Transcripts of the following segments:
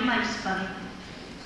Life's funny.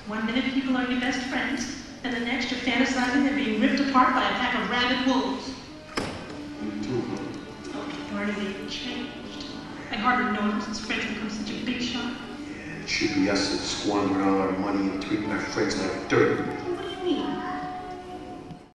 One minute people are your best friends, and the next you're fantasizing they're being ripped apart by a pack of rabid wolves. Mm-hmm. You too, huh? Oh, Barney, they've changed. I hardly know him since Fred's become such a big shot. Yeah, it should be us that squandering all our money and treating our friends like dirt.